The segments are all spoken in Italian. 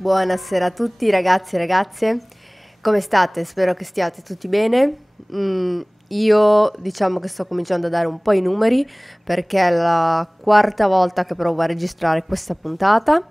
Buonasera a tutti ragazzi e ragazze, come state? Spero che stiate tutti bene. Mm, io diciamo che sto cominciando a dare un po' i numeri perché è la quarta volta che provo a registrare questa puntata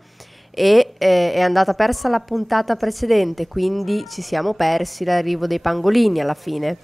e eh, è andata persa la puntata precedente, quindi ci siamo persi l'arrivo dei pangolini alla fine,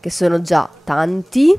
che sono già tanti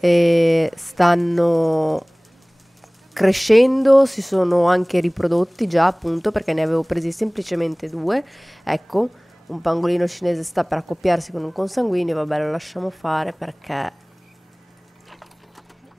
e stanno crescendo, si sono anche riprodotti già appunto perché ne avevo presi semplicemente due, ecco, un pangolino cinese sta per accoppiarsi con un consanguineo, vabbè lo lasciamo fare perché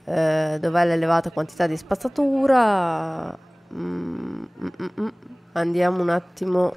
eh, dov'è l'elevata quantità di spazzatura? Mm, mm, mm, mm. andiamo un attimo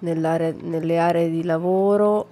nelle aree di lavoro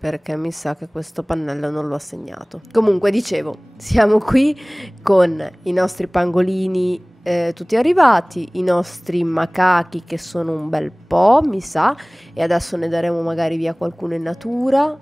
perché mi sa che questo pannello non l'ho assegnato. Comunque dicevo, siamo qui con i nostri pangolini eh, tutti arrivati, i nostri macachi che sono un bel po', mi sa, e adesso ne daremo magari via qualcuno in natura.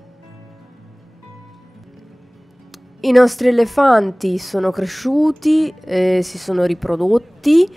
I nostri elefanti sono cresciuti, eh, si sono riprodotti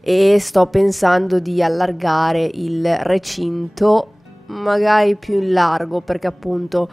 e sto pensando di allargare il recinto magari più in largo perché appunto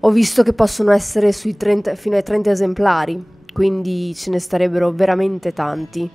ho visto che possono essere sui 30, fino ai 30 esemplari, quindi ce ne starebbero veramente tanti.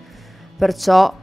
Perciò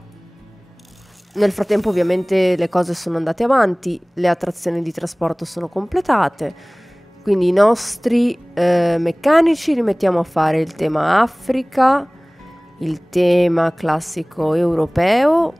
nel frattempo ovviamente le cose sono andate avanti, le attrazioni di trasporto sono completate, quindi i nostri eh, meccanici li mettiamo a fare il tema Africa, il tema classico europeo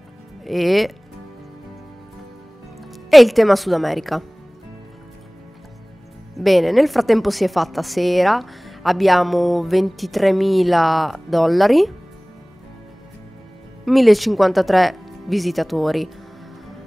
e e il tema Sud America. Bene, nel frattempo si è fatta sera, abbiamo 23.000 dollari, 1053 visitatori,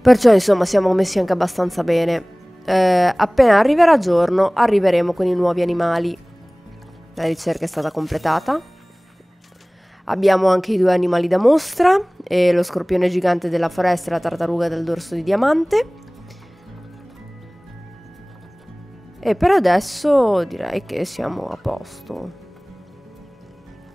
perciò insomma siamo messi anche abbastanza bene. Eh, appena arriverà giorno arriveremo con i nuovi animali. La ricerca è stata completata. Abbiamo anche i due animali da mostra, lo scorpione gigante della foresta e la tartaruga del dorso di diamante. E per adesso direi che siamo a posto.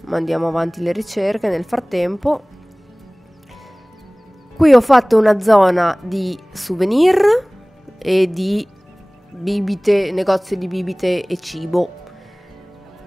Mandiamo avanti le ricerche nel frattempo. Qui ho fatto una zona di souvenir e di bibite, negozi di bibite e cibo.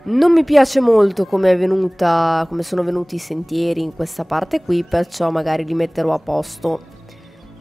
Non mi piace molto come, venuta, come sono venuti i sentieri in questa parte qui, perciò magari li metterò a posto.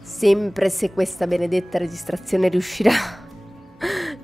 Sempre se questa benedetta registrazione riuscirà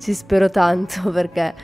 ci spero tanto perché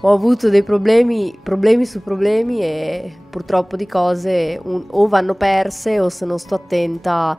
ho avuto dei problemi, problemi su problemi e purtroppo di cose un, o vanno perse o se non sto attenta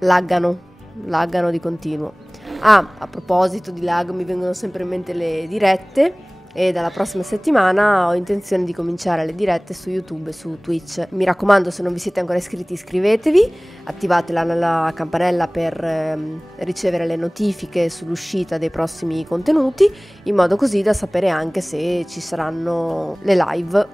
laggano, laggano di continuo. Ah, a proposito di lag mi vengono sempre in mente le dirette e dalla prossima settimana ho intenzione di cominciare le dirette su YouTube e su Twitch. Mi raccomando, se non vi siete ancora iscritti, iscrivetevi, attivate la, la campanella per ehm, ricevere le notifiche sull'uscita dei prossimi contenuti, in modo così da sapere anche se ci saranno le live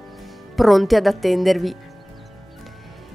pronte ad attendervi.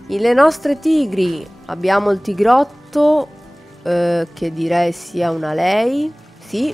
Le nostre tigri, abbiamo il tigrotto, eh, che direi sia una lei, sì,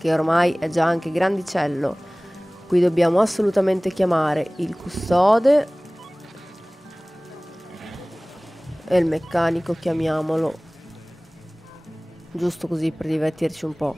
che ormai è già anche grandicello. Qui dobbiamo assolutamente chiamare il custode e il meccanico chiamiamolo giusto così per divertirci un po'.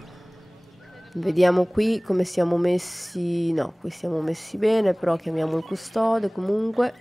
Vediamo qui come siamo messi, no, qui siamo messi bene, però chiamiamo il custode comunque.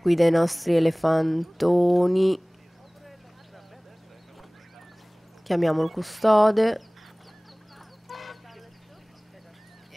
Qui dai nostri elefantoni chiamiamo il custode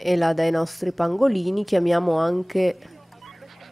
e là dai nostri pangolini chiamiamo anche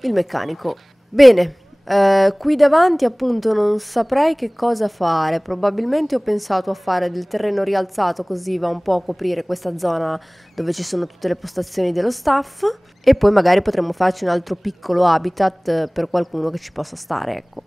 il meccanico. Bene, eh, qui davanti appunto non saprei che cosa fare, probabilmente ho pensato a fare del terreno rialzato così va un po' a coprire questa zona dove ci sono tutte le postazioni dello staff e poi magari potremmo farci un altro piccolo habitat per qualcuno che ci possa stare, ecco.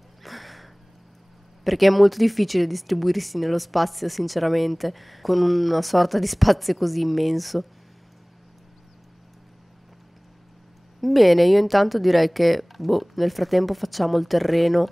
Perché è molto difficile distribuirsi nello spazio, sinceramente, con una sorta di spazio così immenso. Bene, io intanto direi che boh, nel frattempo facciamo il terreno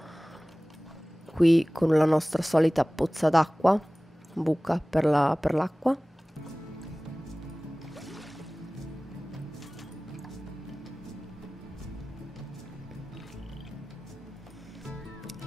qui con la nostra solita pozza d'acqua, buca per l'acqua. La,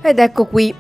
Ed ecco qui,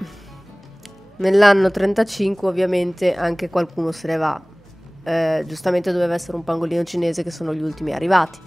nell'anno 35 ovviamente anche qualcuno se ne va. Eh, giustamente doveva essere un pangolino cinese che sono gli ultimi arrivati.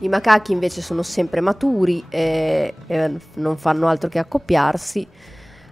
I macachi invece sono sempre maturi e, e non fanno altro che accoppiarsi.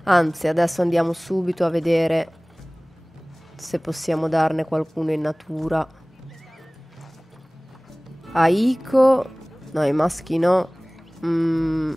Anzi, adesso andiamo subito a vedere se possiamo darne qualcuno in natura. Aiko, no, i maschi no. Mm,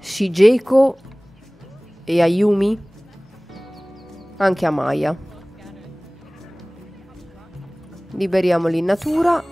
Shigeko e Ayumi. Anche a Maya. Liberiamoli in natura.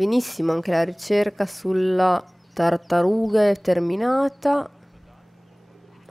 Benissimo, anche la ricerca sulla tartaruga è terminata.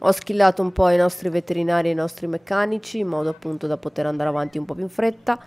Ho schillato un po' i nostri veterinari e i nostri meccanici in modo appunto da poter andare avanti un po' più in fretta.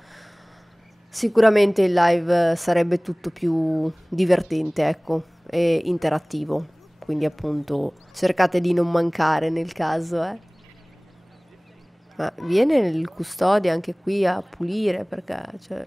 Sicuramente il live sarebbe tutto più divertente, ecco, e interattivo. Quindi appunto cercate di non mancare nel caso, eh. Ma viene il custode anche qui a pulire perché, cioè...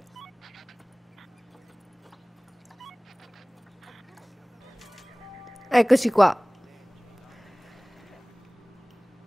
Eccoci qua.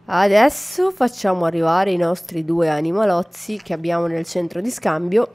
Adesso facciamo arrivare i nostri due animalozzi che abbiamo nel centro di scambio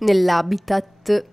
nell'habitat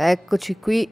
Eccoci qui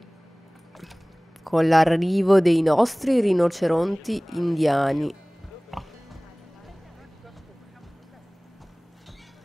con l'arrivo dei nostri rinoceronti indiani.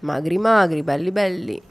Magri magri, belli belli.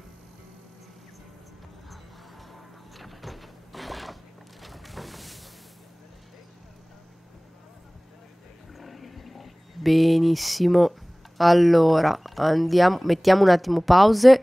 Benissimo. Allora, andiamo, mettiamo un attimo pause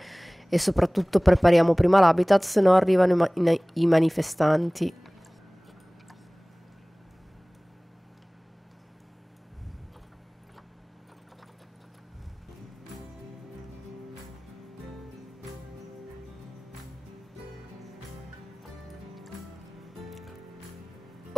e soprattutto prepariamo prima l'habitat, se no arrivano i, ma i manifestanti.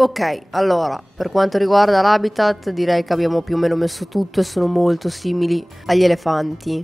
Ok, allora, per quanto riguarda l'habitat direi che abbiamo più o meno messo tutto e sono molto simili agli elefanti,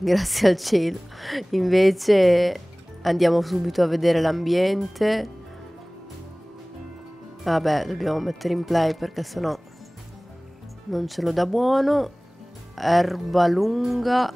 grazie al cielo. Invece andiamo subito a vedere l'ambiente. Vabbè, dobbiamo mettere in play perché sennò non ce lo dà buono. Erba lunga,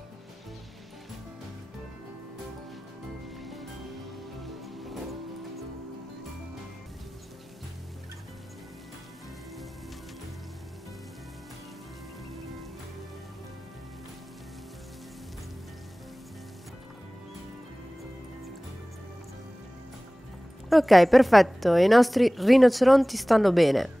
Ok, perfetto. I nostri rinoceronti stanno bene.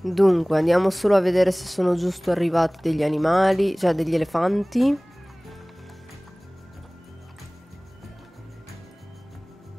Dunque, andiamo solo a vedere se sono giusto arrivati degli animali, cioè degli elefanti.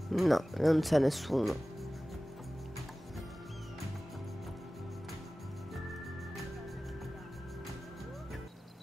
No, non c'è nessuno.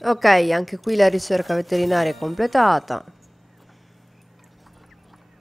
Ok, anche qui la ricerca veterinaria è completata.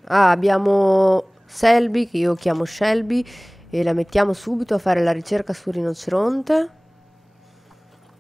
Ah, abbiamo Selby, che io chiamo Shelby, e la mettiamo subito a fare la ricerca sul rinoceronte.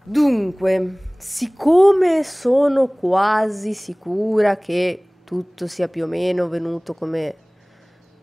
Dunque, siccome sono quasi sicura che tutto sia più o meno venuto come,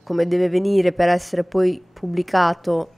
come deve venire per essere poi pubblicato,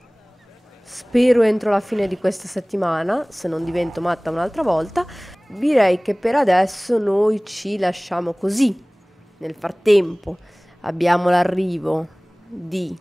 spero entro la fine di questa settimana, se non divento matta un'altra volta, direi che per adesso noi ci lasciamo così. Nel frattempo abbiamo l'arrivo di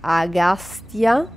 Agastia,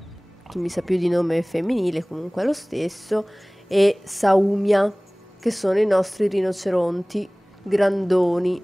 che mi sa più di nome femminile, comunque è lo stesso, e Saumia, che sono i nostri rinoceronti grandoni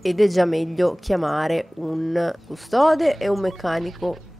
ed è già meglio chiamare un custode e un meccanico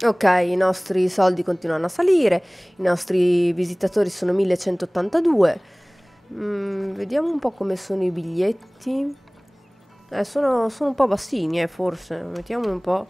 Ok, i nostri soldi continuano a salire, i nostri visitatori sono 1182. Mm, vediamo un po' come sono i biglietti. Eh, sono, sono un po' bassini, eh, forse. Mettiamo un po'.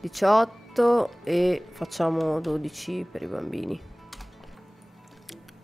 18, questo e facciamo 12 per i bambini.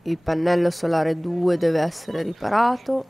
Il pannello solare 2 deve essere riparato.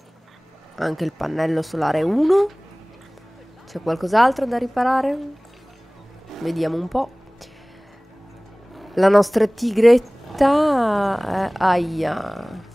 Anche il pannello solare 1. C'è qualcos'altro da riparare? Vediamo un po'. La nostra tigretta... Eh, aia.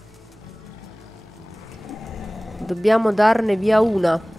Dobbiamo darne via una.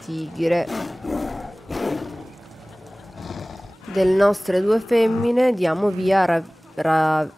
tigre delle nostre due femmine diamo via Ra Ra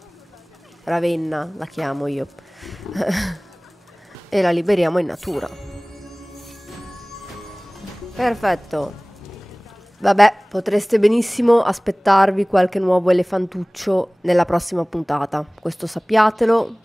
Ravenna, la chiamo io, e la liberiamo in natura. Perfetto. Vabbè, potreste benissimo aspettarvi qualche nuovo elefantuccio nella prossima puntata. Questo sappiatelo,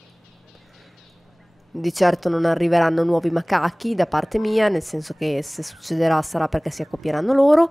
di certo non arriveranno nuovi macachi da parte mia, nel senso che se succederà sarà perché si accopieranno loro.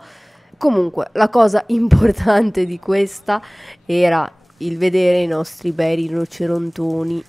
Comunque, la cosa importante di questa era il vedere i nostri bei rinocerontoni.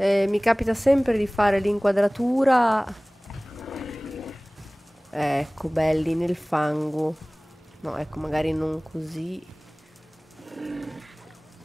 Eh, mi capita sempre di fare l'inquadratura Ecco, belli nel fango. No, ecco, magari non così.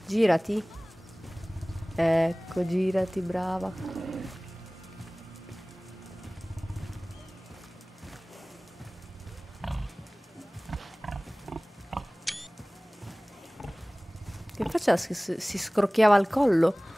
Girati. Ecco, girati, brava. Che faceva? Si, si scrocchiava il collo?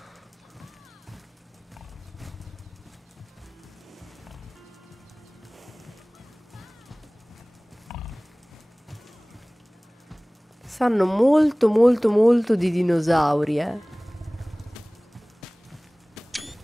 Sanno molto molto molto di dinosauri, eh.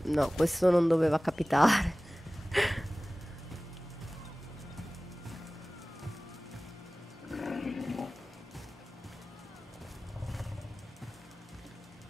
No, questo non doveva capitare.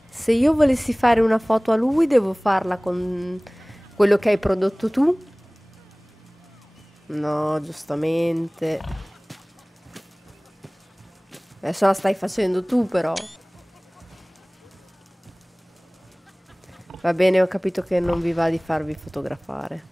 Se io volessi fare una foto a lui, devo farla con quello che hai prodotto tu? No, giustamente. Adesso la stai facendo tu però. Va bene, ho capito che non vi va di farvi fotografare.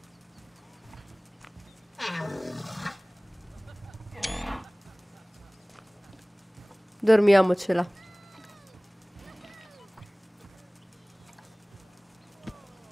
Dormiamocela.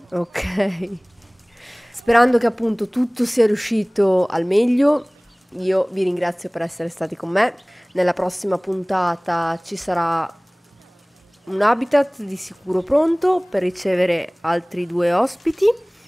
Ok. Sperando che appunto tutto sia riuscito al meglio, io vi ringrazio per essere stati con me. Nella prossima puntata ci sarà un habitat di sicuro pronto per ricevere altri due ospiti.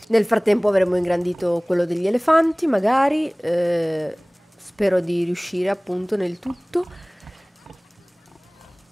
Nel frattempo avremo ingrandito quello degli elefanti, magari. Eh, spero di riuscire appunto nel tutto.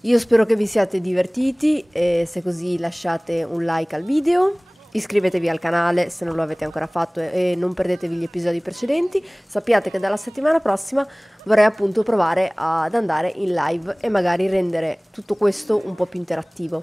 Io spero che vi siate divertiti e se così lasciate un like al video Iscrivetevi al canale se non lo avete ancora fatto e non perdetevi gli episodi precedenti. Sappiate che dalla settimana prossima vorrei appunto provare ad andare in live e magari rendere tutto questo un po' più interattivo.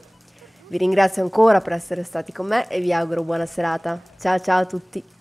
Vi ringrazio ancora per essere stati con me e vi auguro buona serata. Ciao ciao a tutti!